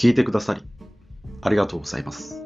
聞いてくださり、ありがとうございます。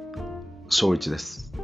翔一です。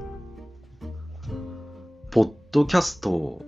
ポッドキャストを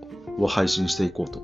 配信していこうと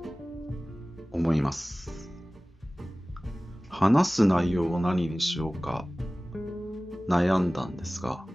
思います。話す内容を何にしようか悩んだんですが、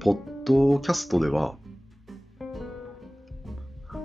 ポッドキャストでは、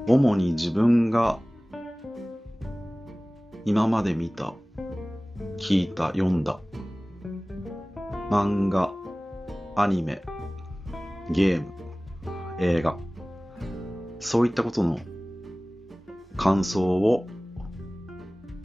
主に自分が今まで見た、聞いた、読んだ、漫画、アニメ、ゲーム、映画、そういったことの感想を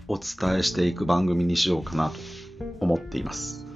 お伝えしていく番組にしようかなと思っています。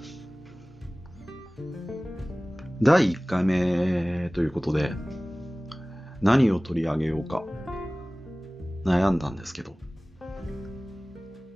第1回目ということで、何を取り上げようか悩んだんですけど、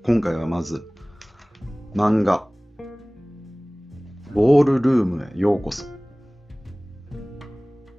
今回はまず漫画「ボールルームへようこそ」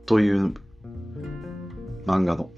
という漫画の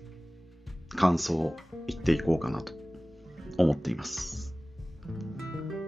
感想を言っていこうかなと思っています。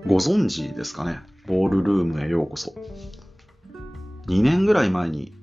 ご存知ですかね？ボールルームへようこそ。2年ぐらい前に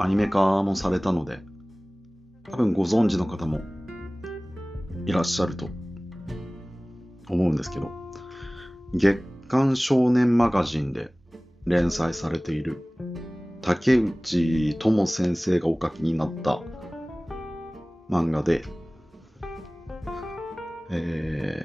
アニメ化もされたので多分ご存知の方もいらっしゃると思うんですけど。月刊少年マガジンで連載されている竹内智先生がお書きになった漫画で、え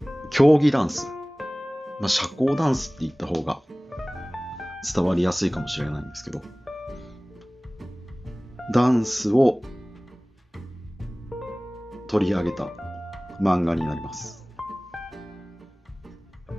ー、競技ダンス、まあ、社交ダンスって言った方が伝わりやすいかもしれないんですけど、ダンスを取り上げた漫画になります。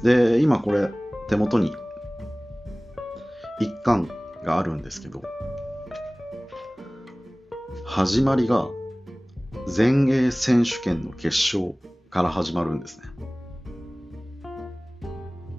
で、今これ手元に一巻があるんですけど、始まりが全英選手権の決勝から始まるんですね。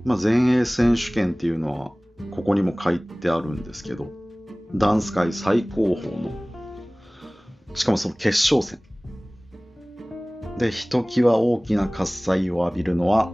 まあ、全英選手権っていうのはここにも書いてあるんですけど、ダンス界最高峰の、しかもその決勝戦。で、ひときわ大きな喝采を浴びるのは、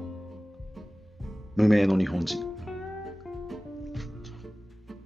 無名の日本人。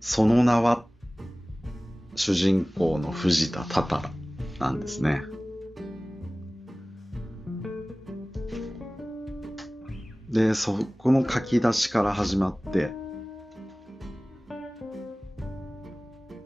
その名は、主人公の藤田多々なんですね。で、そこの書き出しから始まって、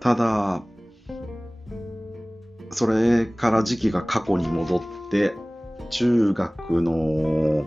ただ、それから時期が過去に戻って、中学の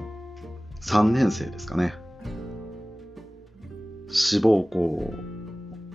3年生ですかね。志望校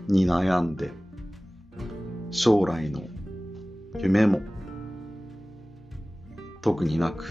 に悩んで、将来の夢も特になく、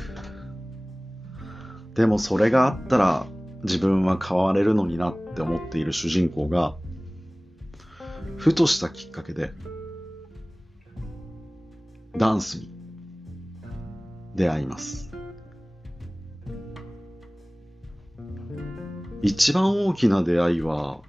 でもそれがあったら自分は変われるのになって思っている主人公が、ふとしたきっかけで、ダンスに出会います。一番大きな出会いは、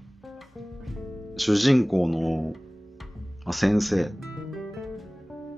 主人公の先生、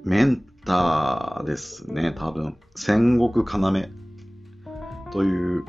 メンターですね、多分。戦国要という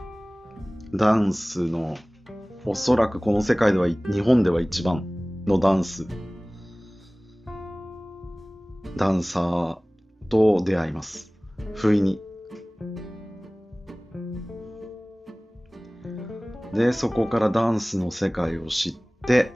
ダンスの、おそらくこの世界では、日本では一番のダンス、ダンサーと出会います。不意に。で、そこからダンスの世界を知って、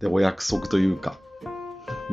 で、お約束というか、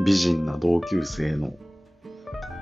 美人な同級生の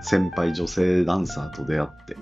先輩女性ダンサーと出会って、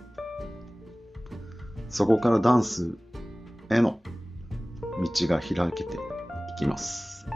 そこからダンスへの道が開けていきます。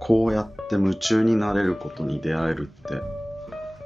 こうやって夢中になれることに出会えるって、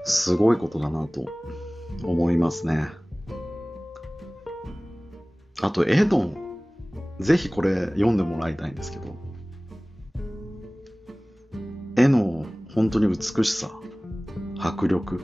すごいことだなと思いますね。あと、絵の、ぜひこれ読んでもらいたいんですけど、絵の本当に美しさ、迫力、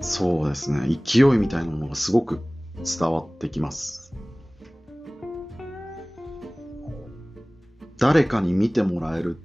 そうですね、勢いみたいなものがすごく伝わってきます。誰かに見てもらえる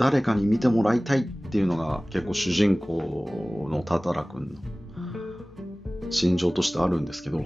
誰かに見てもらいたいっていうのが結構主人公のタタラ君の心情としてあるんですけど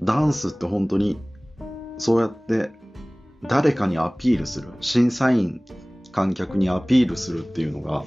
ダンスって本当にそうやって誰かにアピールする審査員観客にアピールするっていうのが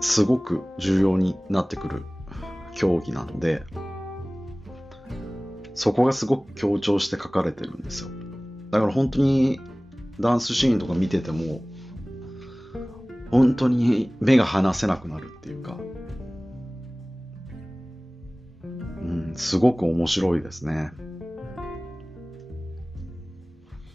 すごく重要になってくる競技なのでそこがすごく強調して書かれてるんですよ。だから本当にダンスシーンとか見てても本当に目が離せなくなるっていうかうんすごく面白いですね。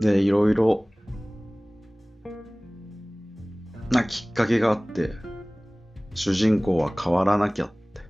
でいろいろなきっかけがあって主人公は変わらなきゃって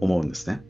思うんですね。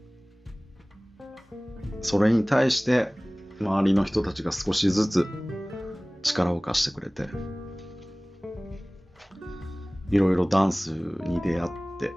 それに対して周りの人たちが少しずつ力を貸してくれていろいろダンスに出会って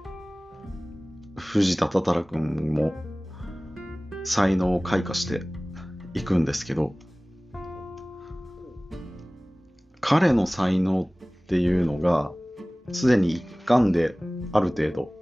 藤田多々君も才能を開花していくんですけど彼の才能っていうのがすでに一貫である程度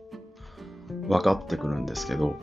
分かってくるんですけど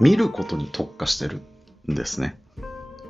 見ることに特化してるんですね。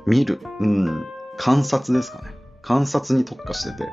見る。うん。観察ですかね。観察に特化してて。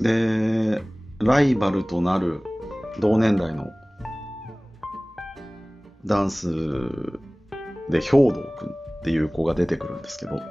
でライバルとなる同年代のダンスで兵道くんっていう子が出てくるんですけど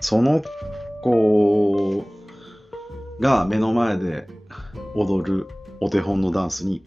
その子が目の前で踊るお手本のダンスに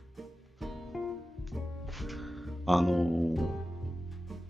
あのー、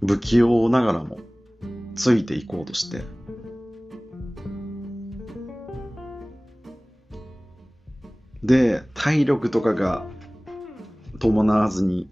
不器用ながらもついていこうとしてで体力とかが伴わずに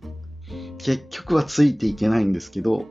結局はついていけないんですけど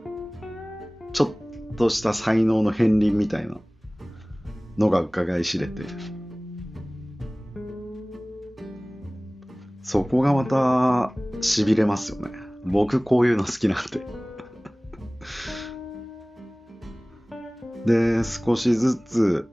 ちょっとした才能の片鱗みたいなのが伺い知れてそこがまたしびれますよね。僕こういうの好きなんで。で少しずつ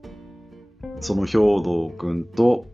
その兵道くんと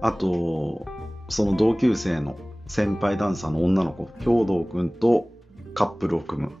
あとその同級生の先輩ダンサーの女の子兵道くんとカップルを組む、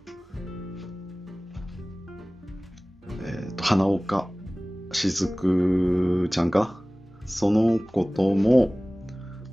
えーと、花岡雫ちゃんかその子とも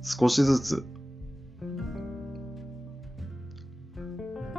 少しずつ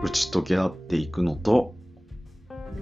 打ち解け合っていくのと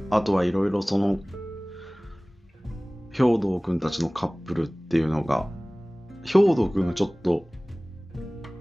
あとはいろいろその兵道くんたちのカップルっていうのが兵道くんがちょっと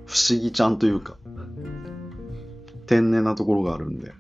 不思議ちゃんというか天然なところがあるんで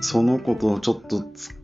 その子とちょっとつ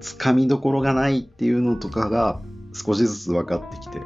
つかみどころがないっていうのとかが少しずつ分かってきて。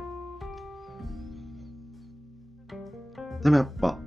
でもやっぱ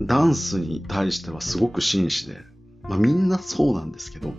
ダンスに対してはすごく真摯で、まあ、みんなそうなんですけど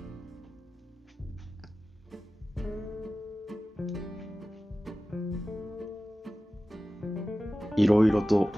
いろいろと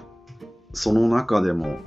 その中でも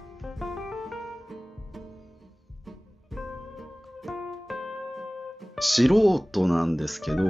素人なんですけど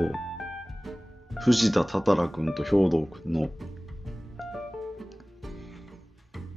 藤田多々君と兵道君の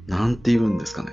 なんて言うんですかね。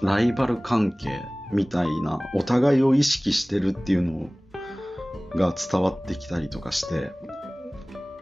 ライバル関係みたいなお互いを意識してるっていうのが伝わってきたりとかして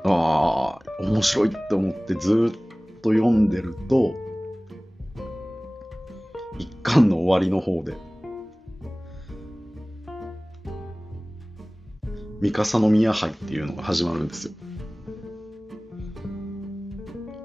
ああ面白いって思ってずっと読んでると、一巻の終わりの方で、三笠宮杯っていうのが始まるんですよ。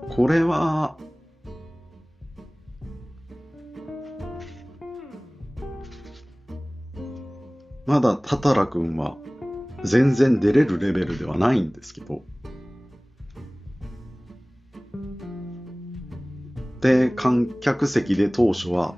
これは、まだタタラ君は全然出れるレベルではないんですけど、で、観客席で当初は、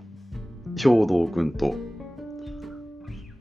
兵道くんと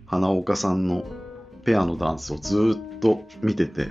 花岡さんのペアのダンスをずっと見てて、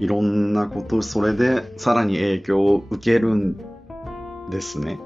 いろんなこと、それでさらに影響を受けるんですね。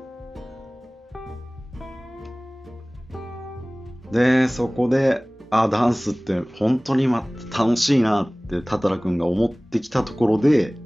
で、そこで、あ、ダンスって本当にま楽しいなってタタラくんが思ってきたところで、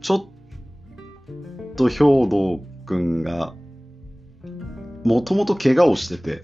ちょっと兵道くんが、もともと怪我をしてて、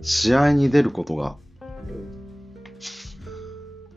試合に出ることが、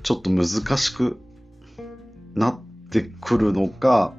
ちょっと難しくなってくるのか、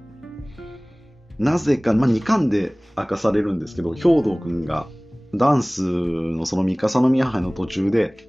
なぜか、まあ、2巻で明かされるんですけど、兵道くんがダンスのその三笠宮杯の途中で、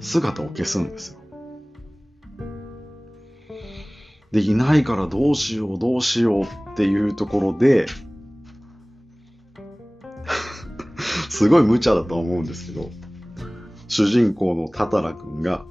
姿を消すんですよ。で、いないからどうしようどうしようっていうところで、すごい無茶だと思うんですけど、主人公のタタラくんが、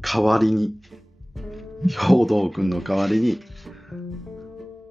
代わりに、兵道くんの代わりに、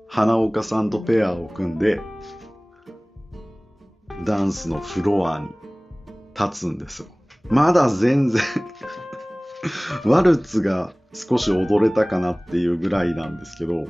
花岡さんとペアを組んで、ダンスのフロアに立つんですよ。まだ全然 ワルツが少し踊れたかなっていうぐらいなんですけど、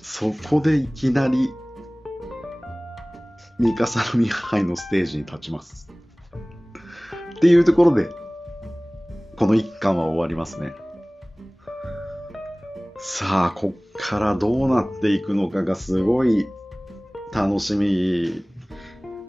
そこでいきなり、三笠宮杯のステージに立ちます。っていうところで、この一巻は終わりますね。さあ、こっからどうなっていくのかがすごい楽しみ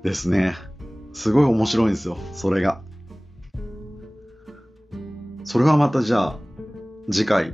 ですね。すごい面白いんですよ、それが。それはまたじゃあ、次回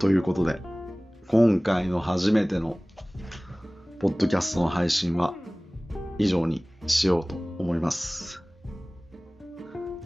ということで、今回の初めてのポッドキャストの配信は以上にしようと思います。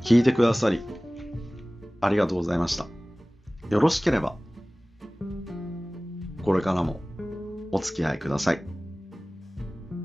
聞いてくださり、ありがとうございました。よろしければ、これからもお付き合いください。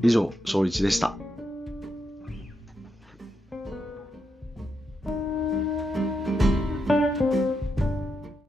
以上、正一でした。